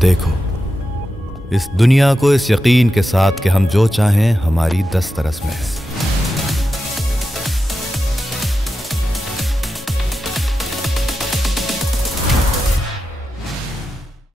देखो, इस दुनिया को इस यकीन के साथ कि हम जो चाहें हमारी दस्तरस में है।